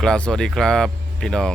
กราบสวัสดีครับ พี่น้อง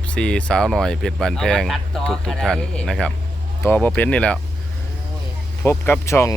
FC สาวหน่อยเพชรบานแพงเอามาตัดต่อทุกทุกๆท่านก็ได้นะครับต่อบ่เป็นนี่แหล้ว พบกับช่อง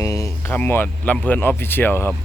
คำหมวดลำเพลินออฟฟิเชียลครับ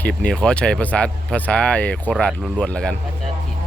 คลิปนี้ขอใช้ภาษาภาษาไอ้โคราชล้วนๆแล้วกัน ภาษาถิ่น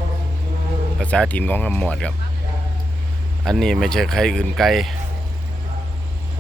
ภาษาถิ่นของคำหมวดครับ อันนี้ไม่ใช่ใครอื่นไกล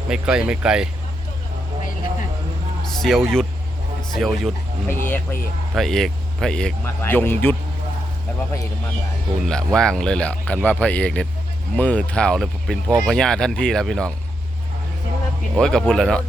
ไม่ใกล้ไม่ไกลเซียวยุทธเซียวยุทธอืพมระเอกพระเอกพ ระเอกพระเอกมากหลายยงยุทธแปลว่าพระเอกมากหลายคุณละว่างเลยแหละคันว่าพระเอกเนี่ยมือเท้าเลยเป็นพ่อพญาท่านที่แล้วพี่น้องศิลปินโอ้ยก็พูดแล้วเนาะ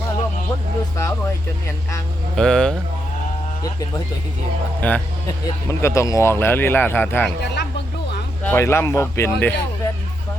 มาร่วมพ้นดูสาวหน่อยจนเนียนอังเออเฮ็ดเป็นบ่ให้ตัวจริงๆวะฮะมันก็ต้องงอกแล้วลีลาท่าทางจะล่ำเบิ่งดูเอะข่อยล่ำบ่เป็นเด้แฟนฟ้า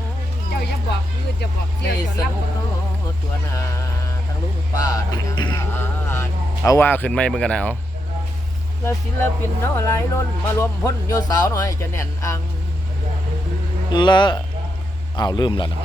เจ้าอย่าบอกคือจะบอกเที่ยในวสจะล่ำนุเบิ่งดูกตัวหนาทั้งลุงป้าทั้งญาติเอาว่าขึ้นไหมมึงกันนะเอา และศิลปินเนาะหลายล้นมารวมพ้นโยสาวหน่อยจนเนียนอังละอ้าวลืมแล้วนะ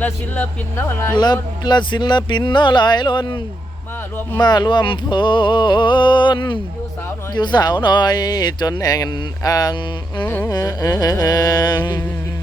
และศิลและปินศิลปินเนาะหลายละล้นละศิลปินเนาะหลายล้นมารวมมารวมพลโยสาวหน่อยอยู่สาวน้อยจนแอ่งอังได้อยู่ได้ล่ะ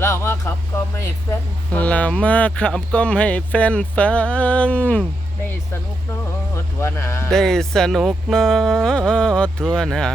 เรามาขับก็ไม่แฟนฟังลามาครับก็ให้แฟนฟัง ได้สนุกเนาะตัวหนาได้สนุกเนาะทั่วหน้า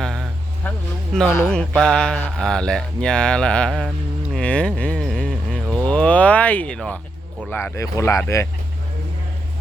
ทั้งลุงนอลุงป่าอาและยาหลานเอ้อโอ้ยเนาะโคราชเอ้ยโคราชเอ้ย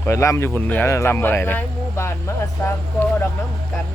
คอยล่ำอยู่พุ่นเหนือน่ะล่ำบ่ได้เลยหลายหมู่บ้านมาสร้างก็ดอกน้ำกัน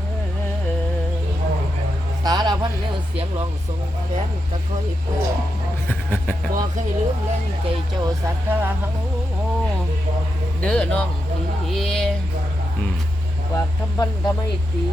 สียงร้องทรงแฟนก็ค่อยเปิดบ่เคยลืมเล่นใจเจ้าสัตว์เฮาเด้อน้องพี่อืมฝากทำพันทำไมตี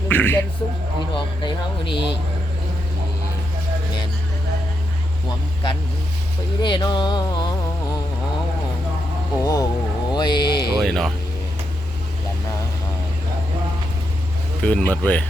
ลุงจันสุขพี่น้องในเฮานี่แม่นห่วมกันไปเด้น้องโอ้ยโอ้ยเนาะตื่นหมดเว้ย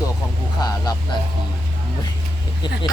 ตัวของผู้ขารับหน้าที่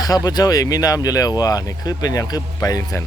ข้าพเจ้าเองมีน้ำอยู่แล้วว่านี่คือเป็นหยังคือไปจังซั่น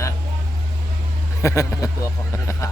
นะมุดตัวของผู้ขา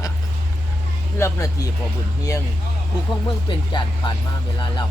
รับหน้าที่พอบุญเฮียงผู้ของเมืองเป็นจานผ่านมาเวลาเล่า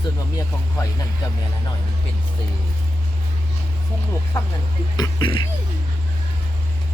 ส่วนว่าเมียของข่อยนั่นก็เมียละหน่อยมันเป็นสื่อสนุกคำนั้น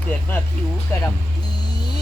เกิดมาผิวกระดำปี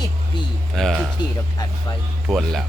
ดปีดเออคือขี่ดอกถ่านไฟปวดแล้ว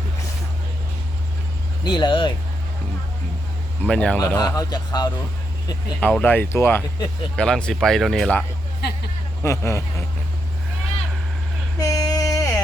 นี่เลยแม่นหยังล่ะเนาะมเขาจะข่าวดู เอาได้ตัวกำลังสิไปเดี๋ยวนี้ละแน่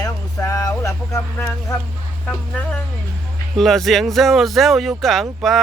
น้องสาวล่ะผู้คำนางคำคำนางละเสียงแซวแซวอยู่กลางป่า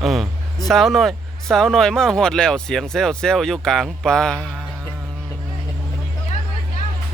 เออสาวน้อย สาวน้อยมาหอดแล้วเสียงแซวแซวอยู่กลางป่า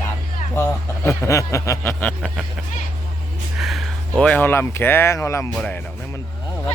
ดังพ่อ โอ้ยเฮาลำแข้งเฮาลำบ่ได้ดอกนั่นมัน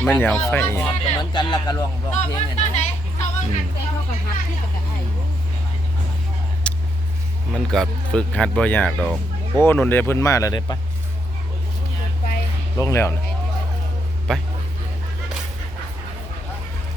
มันอย่างไฟอีกเหมือนกันแล้วก็ร้องร้องเพลงกันนะอืมแต่เขาก็หักที่กับไอ้มันก็ฝึกหัดบ่ยากดอกโอ้นุ่นเด้เพิ่นมาแล้วเด้ไปไปลงแล้วนะไป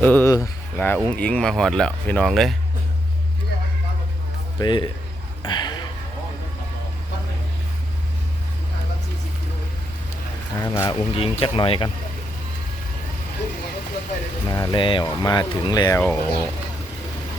เออลาอุ้งอิงมาหอดแล้วพี่น้องเอ้ยไปหา ลาอุ้งอิงจักหน่อยกัน มาแล้วมาถึงแล้ว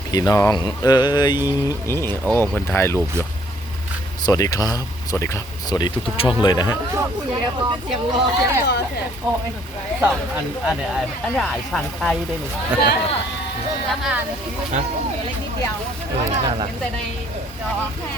พี่น้อง เอ้ยโอ้เพิ่นถ่ายรูปอยู่สวัสดีครับ สวัสดีครับ สวัสดีทุก ๆ ช่องเลยนะฮะเสียงรอเสียงรอเสียงรอโอ้ยสองอันอันไหนอันอันไหนอ่านช่างไทยได้นี่ยังอ่านเล็กนิดเดียวเออน่ารักเห็นแต่ในจอแค่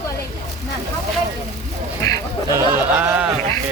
ตัวเล็กนั่นเขาก็ได้เป็นเอออ่าโอเค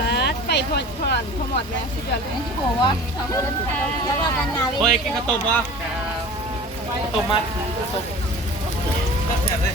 ร้านไปพอผ่อนพอหมดแล้วสิเดือนที่บอกว่าขอบคุณค่ะแล้วก็กันนาเฮ้ยกินข้าวต้มวะข้าวต้มมัดข้าวต้มก็แซ่บเลย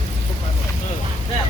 เออแซ่บ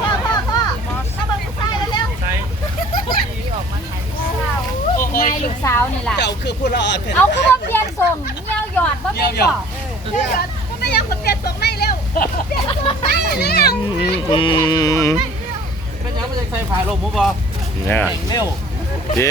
พ่อพ่อพ่อถ้าเบิกผู้ชายแล้วเร็วใช่โอ้โหนายลูกสาวนี่ล่ะเจ้าคือผู้รอดเถอะเอาคือว่าเปลี่ยนส่งเงี้ยวหยอดว่าไม่บอกเดี๋ยวก็ไม่ยังกับเปลี่ยนส่งไม่เร็วเปลี่ยนส่งไม่เร็ว อืมอืมเป็นยังไม่ได้ใส่ผ้าลมมุกบอเนี่ยแข่งเร็วเจี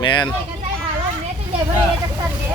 แมนกันได้หาลมเน็ตได้เดี๋ยวไปจักสันเด้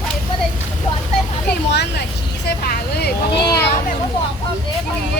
ไปก็ได้สอนใส่ผ้าพี่ม้วนน่ะขี่ใส่ผ้าเลยพอดีเอาแบบว่าบอกพ่อเด้พอดี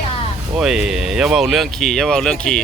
โอ้ยอย่าเว้าเรื่องขี่อย่าเว้าเรื่องขี่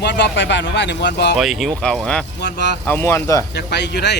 มวนบอไปบ้านมาบ้านนี่มวนบอคอยหิวเขาวฮะมวนบอเอาม่วนตัวอยากไปอยู่ได้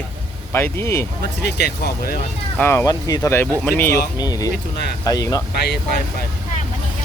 ไปดิมันสิมีแกงข้อหมดเลยมันอ้าววันที่เท่าไหร่บุมันมีอยู่มีดิมิถุนาไปอีกเนาะไปไปไป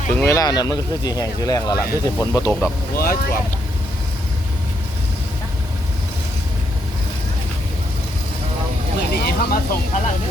ถึงเวลานั้นมันก็คือสิแห้งสิแรงแล้วล่ะคือสิฝนบ่ตกดอกโอ้ยถ่วมมื่อนี้เข้ามาส่งพลังแ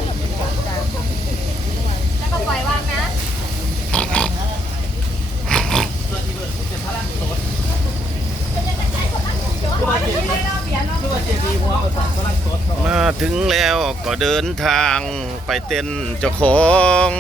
ล้วก็ปล่อยวางนะ มาถึงแล้วก็เดินทางไปเต้นเจ้าของ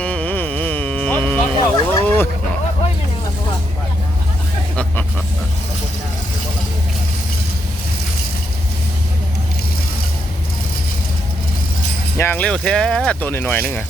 โอ้ยย่างเร็วแท้ตัวหน่อยๆนึงอะ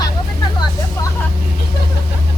เรียกคนฝากก็เป็นตลอดเด้อพ่อ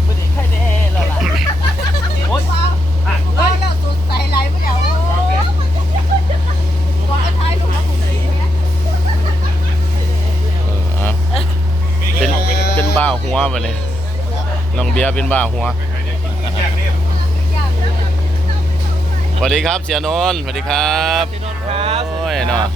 ไม่ได้ใครแน่แล้วล่ะโอ๊ยโอ้ยเราสดใสไหลไปแล้วโอ้ยบอกเอาท้ายลูกแล้วผมดีไหมเออเอาเป็นเป็นบ้าหัวไปเลยน้องเบียร์เป็นบ้าหัวสวัสดีครับเสียนนท์สวัสดีครับพี่นนท์ครับ โอ้ยเนาะ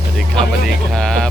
สวัสดีครับสวัสดีครับ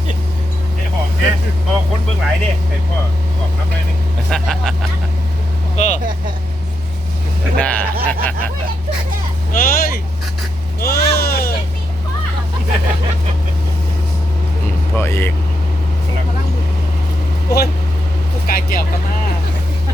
ไอ้หอกเนี่ยหอกคนเบื้องหลายเด้ไอ้พ่อหอกน้ำเลยนึงเออน่าเอ้ยเอออืมพ่อเอกโอ้ยผู้กายเกี่ยวกันมา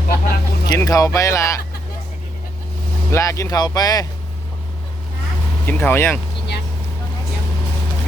บอกพลังบุญหน่อยกินเข่าวไปละลากินเข่าวไป กินเข่าวยัง กินยัง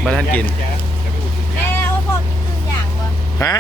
มาท่านกินเดี๋ยวไปอุดหนุน แม่เอาพอกินอึ่งอย่างบ่ ฮะ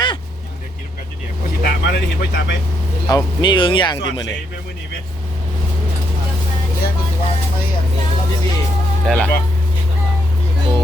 เดี๋ยวกินกันจะเดี๋ยวพ่อชิตามาเลยได้เห็นพ่อชิตาไหมเอามีเอื้องย่างติมือนี่สดใสไปมือนี้ไหมได้ละบอกโอ้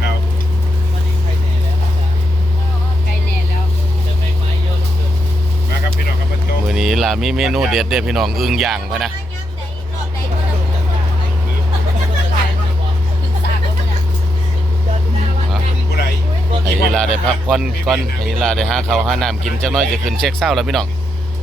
เอาไก่แน่แล้วมาครับพี่น้องครับมาเที่ยวมือนี้ลามีเมนูเด็ดเด็ดพี่น้องเอื้องย่างพะนะ รอบใดก็ต้องพึ่งสากแล้วเนี่ย อะ ผู้ใด ให้เวลาได้พักผ่อนก่อนให้เวลาได้หาข้าวหาน้ำกินจักหน้อยจะขึ้นเช็คเศร้าแล้วพี่น้อง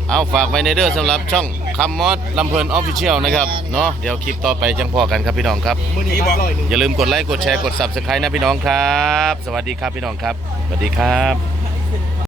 เอาฝากไว้ในเด้อสำหรับช่องคำมอดลำเพลินออฟฟิเชียลนะครับเนาะเดี๋ยวคลิปต่อไปจังพอกันครับพี่น้องครับ มือนี้บอกอย่าลืมกดไลค์กดแชร์กด subscribe นะพี่น้องครับ สวัสดีครับพี่น้องครับสวัสดีครับ